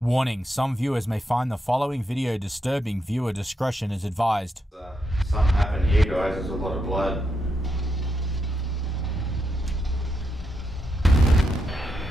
Warning, some viewers may find the following video disturbing. Viewer discretion is advised. Uh, something happened here, guys. There's a lot of blood.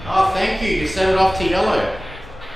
Oh, thank you. You set it off to yellow.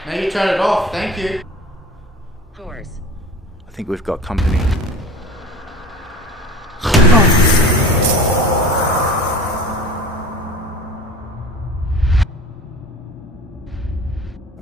Now you turn it off. Thank you. Horse. I think we've got company.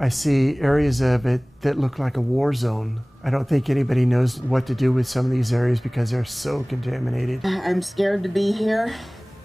I see areas of it that look like a war zone. I don't think anybody knows what to do with some of these areas because they're so contaminated. Uh, I'm scared to be here.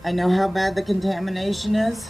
I know how bad the contamination is.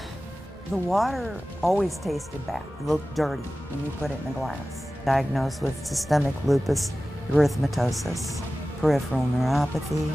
The water always tasted bad. It looked dirty when you put it in a glass. Diagnosed with systemic lupus erythematosus, peripheral neuropathy.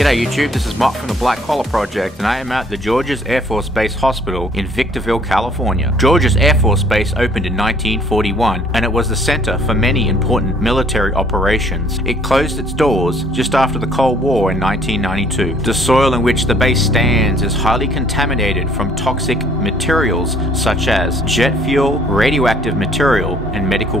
G'day YouTube, this is Mok from the Black Collar Project and I am at the Georges Air Force Base Hospital in Victorville, California. Georges Air Force Base opened in 1941 and it was the center for many important military operations. It closed its doors just after the Cold War in 1992. The soil in which the base stands is highly contaminated from toxic materials such as jet fuel, radioactive material, and medical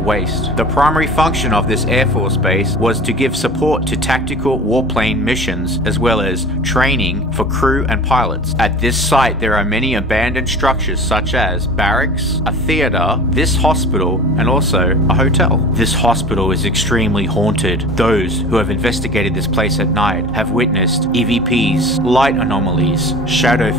waste. The primary function of this Air Force Base was to give support to tactical warplane missions as well as training for crew and pilots. At this site, there are many abandoned structures such as barracks, a theater, this hospital, and also a hotel. This hospital is extremely haunted. Those who have investigated this place at night have witnessed EVPs, light anomalies, shadow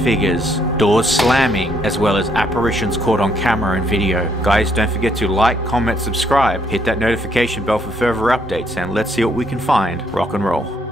figures, doors slamming, as well as apparitions caught on camera and video. Guys, don't forget to like, comment, subscribe, hit that notification bell for further updates, and let's see what we can find. Rock and roll.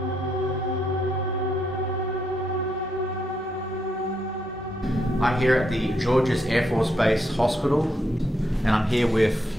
I'm here at the Georges Air Force Base Hospital, and I'm here with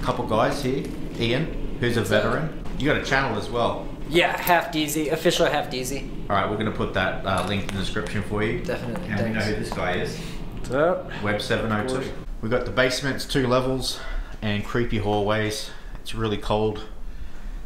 a couple guys here. Ian, who's a veteran. You got a channel as well. Yeah, Half Deezy, official Half Deezy. All right, we're gonna put that uh, link in the description for you. Definitely, And we know who this guy is. What's up? Webb702. We've got the basements, two levels, and creepy hallways. It's really cold.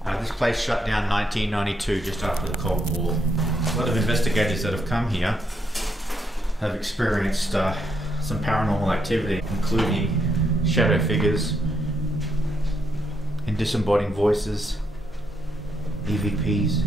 Uh, this place shut down 1992, just after the Cold War. A lot of investigators that have come here have experienced uh, some paranormal activity, including shadow figures and disembodied voices, EVPs.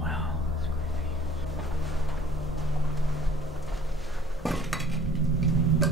Wow, that's creepy.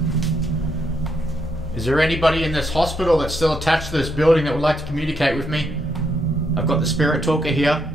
Is there anybody in this hospital that's still attached to this building that would like to communicate with me? I've got the spirit talker here.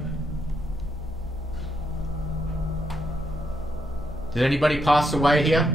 Did anybody pass away here?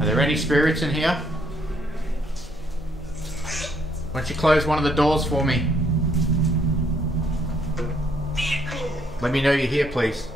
Are there any spirits in here? Why don't you close one of the doors for me? Let me know you're here, please.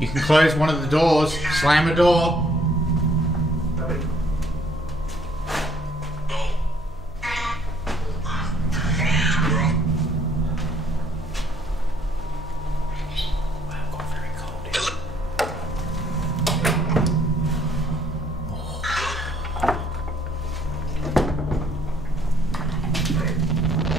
You can close one of the doors, slam a door.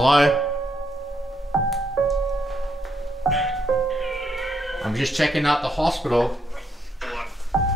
Hello? I'm just checking out the hospital.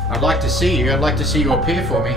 I'd like to see you. I'd like to see you appear for me.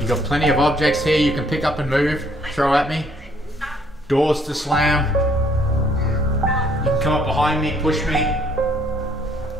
You got plenty of objects here you can pick up and move, throw at me. Doors to slam. You can come up behind me, push me.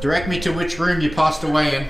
Direct me to which room you passed away in.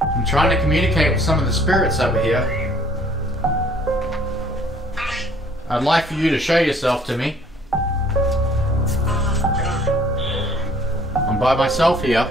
I'm trying to communicate with some of the spirits over here. I'd like for you to show yourself to me. I'm by myself here.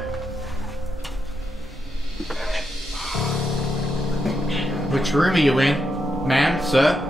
Which room are you in, ma'am, sir?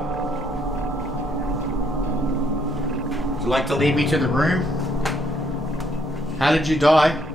Would you like to lead me to the room? How did you die?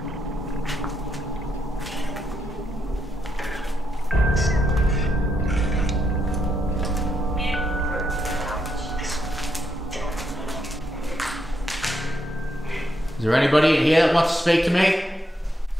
There anybody in here that wants to speak to me?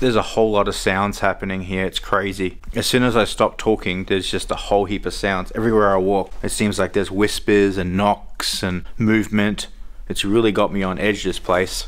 There's a whole lot of sounds happening here. It's crazy. As soon as I stop talking, there's just a whole heap of sounds. Everywhere I walk, it seems like there's whispers and knocks and movement. It's really got me on edge, this place.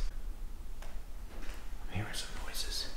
I'm hearing some noises.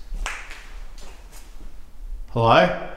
Hello?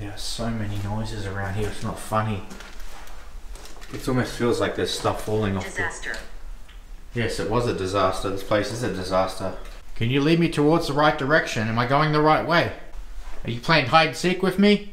There are so many noises around here, it's not funny. It almost feels like there's stuff falling off the... Disaster. Yes, it was a disaster. This place is a disaster. Can you lead me towards the right direction? Am I going the right way? Are you playing hide and seek with me?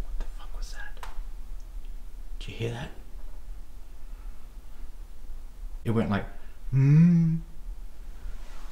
What the fuck was that? Did you hear that? It went like, hmm.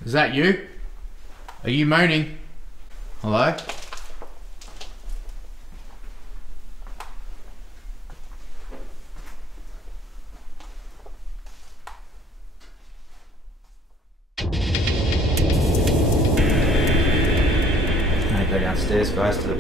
Is that you? Are you moaning? Hello?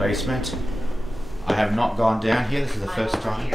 Basement. I have not gone down here. This is the first time.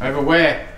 Over where?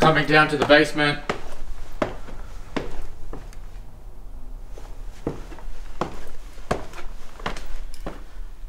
Coming down to the basement.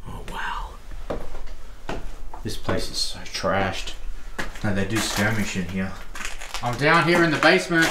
Oh wow. This place is so trashed. No, they do skirmish in here. I'm down here in the basement.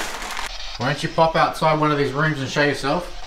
Why don't you pop outside one of these rooms and show yourself?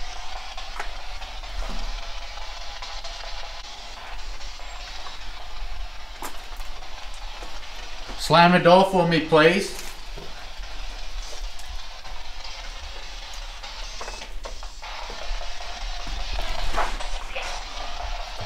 Slam the door for me, please.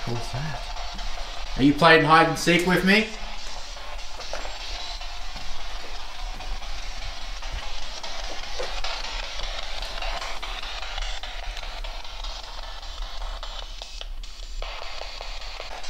What's that? Are you playing hide and seek with me?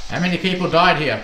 How many people died here?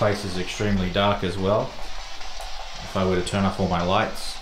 Place is extremely dark as well. If I were to turn off all my lights.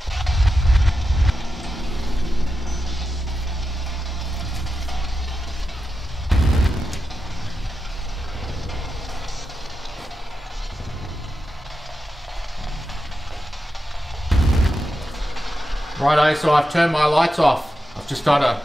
Righto, eh, so I've turned my lights off. I've just got a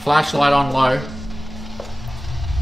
flashlight on low.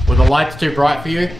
Were the lights too bright for you?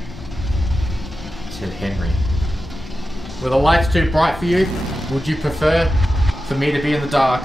Said Henry. Were the lights too bright for you? Would you prefer for me to be in the dark?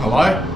Hello?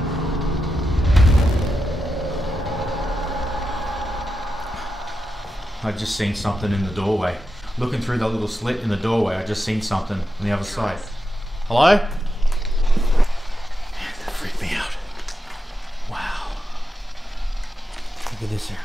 I just seen something in the doorway. Looking through that little slit in the doorway, I just seen something on the other side. Hello? Man, that freaked me out. Wow. Look at this area.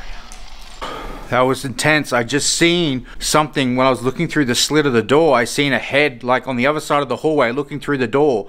That was intense. I just seen something when I was looking through the slit of the door. I seen a head like on the other side of the hallway looking through the door.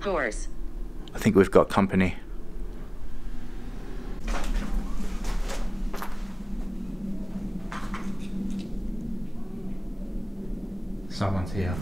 Horse. I think we've got company. Someone's here.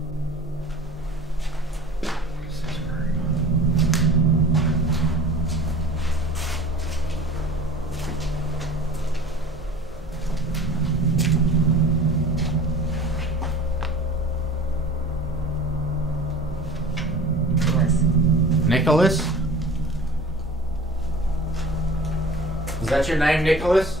That your name, Nicholas?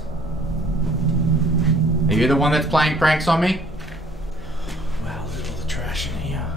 Are you the one that's playing pranks on me? Wow, look at all the trash in here.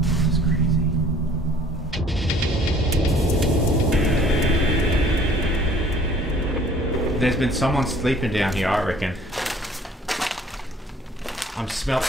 This is crazy. There's been someone sleeping down here, I reckon. I'm smell.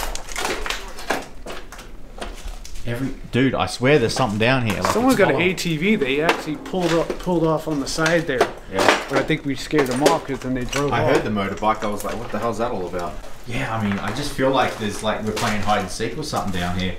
Every dude, I swear there's something down here. Like Someone it's got an following- ATV. They actually pulled up, pulled off on the side there. Yeah. But I think we scared them off because then they drove I off. heard the motorbike. I was like, what the hell's that all about? Yeah, I mean, I just feel like there's like we're playing hide and seek or something down here.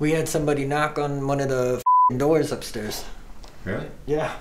We had somebody knock on one of the f***ing doors upstairs. Really? Yeah.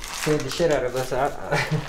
Scared the shit out of us. I- uh-uh.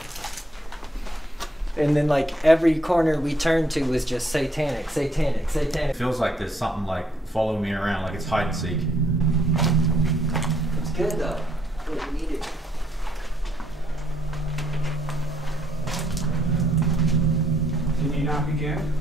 and then like every corner we turned to was just satanic, satanic, It satanic. feels like there's something like following me around, like it's hide and seek. It's good though. We need it. Can you knock again?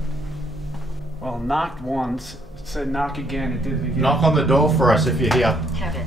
Well, knocked once. Said knock again. It did it again. Knock on the door for us if you're here. Kevin.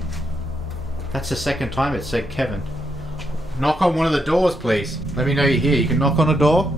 That's the second time it said Kevin. Knock on one of the doors, please. Let me know you're here. You can knock on a door.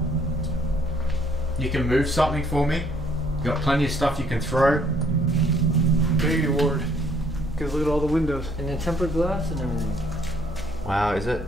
You can move something for me. You got plenty of stuff you can throw. Baby ward. Because look at all the windows. And the tempered glass and everything. Wow, is it?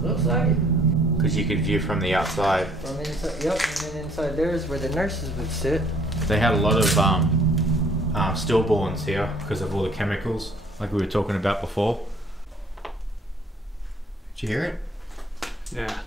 Looks like it. Because you could view from the outside. From inside, yep. And then inside there is where the nurses would sit. They had a lot of um, um, stillborns here because of all the chemicals, like we were talking about before. Did you hear it? Yeah.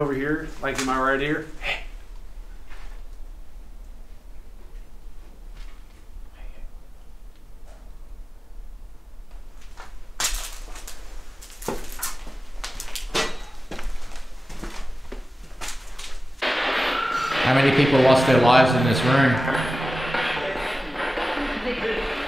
Over here, like in my right ear. Hey. How many people lost their lives in this room?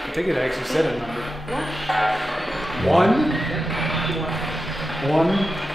I think it actually said a number. One. One.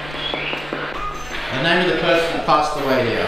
The name of the person that passed away here.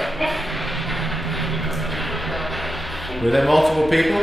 Were there multiple people?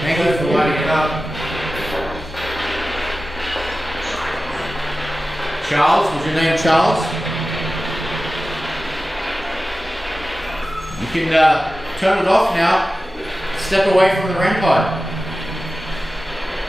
Thank you for lighting it up. Charles, was your name Charles? You can uh, turn it off now. Step away from the pod.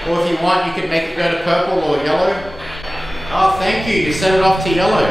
Or if you want, you can make it go to purple or yellow. Oh, thank you. You set it off to yellow.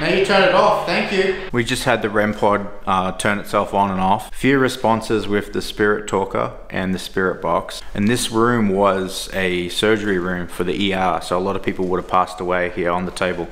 Now you turn it off. Thank you. We just had the REM pod uh, turn itself on and off. Few responses with the Spirit Talker and the Spirit Box. And this room was a surgery room for the ER, so a lot of people would have passed away here on the table,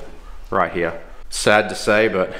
right here. Sad to say, but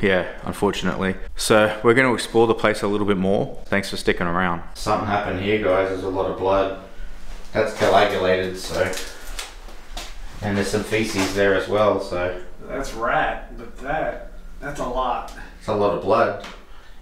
yeah, unfortunately. So we're going to explore the place a little bit more. Thanks for sticking around. Something happened here, guys. There's a lot of blood. That's coagulated, so. And there's some feces there as well, so. That's rat, but that, that's a lot. It's a lot of blood.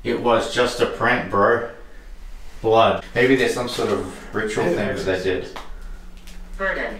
It was just a prank, bro. Blood. Maybe there's some sort of ritual thing that they did. Burden.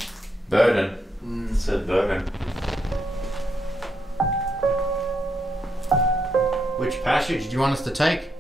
Burden. Mm, it said burden. Which passage do you want us to take?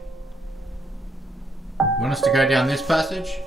You want us to go down this passage?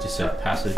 Just a passage.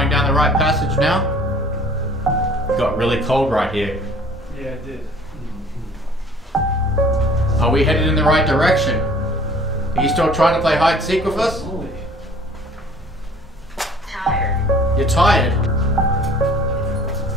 Going down the right passage now? It got really cold right here. Yeah, it did. Are we headed in the right direction? Are you still trying to play hide and seek with us? Holy. Tired. You're tired.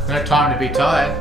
No time to be tired.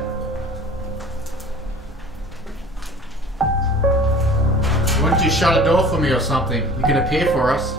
Why don't you shut a door for me or something? You can appear for us.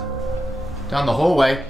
Down the hallway.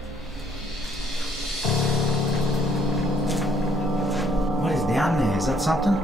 Is down there? Is that something?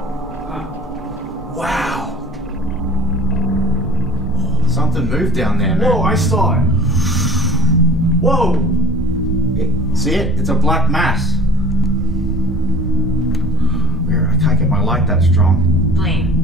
Wow. Something moved down there, man. Whoa, I saw it. Whoa. It- see it? It's a black mass. I can't get my light that strong. Flame.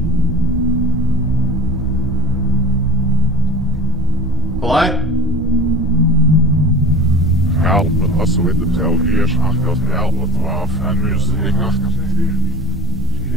Hello? Albert also with the tell here, Achtos Albert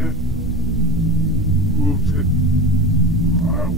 war fan music nach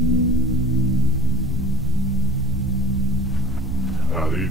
Ja, det är ju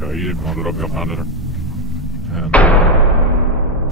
Jag är ju drar upp det.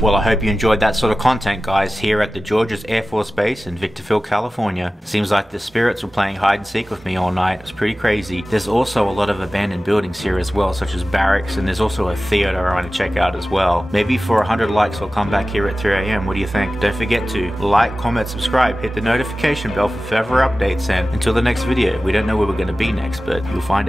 Well, I hope you enjoyed that sort of content, guys, here at the Georges Air Force Base in Victorville, California. Seems like the spirits were playing hide and seek with me all night. It was pretty crazy. There's also a lot of abandoned buildings here as well, such as barracks, and there's also a theater I want to check out as well. Maybe for 100 likes, I'll come back here at 3 a.m. What do you think? Don't forget to like, comment, subscribe, hit the notification bell for further updates, and until the next video, we don't know where we're going to be next, but you'll find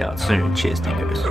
out soon. Cheers, dingoes.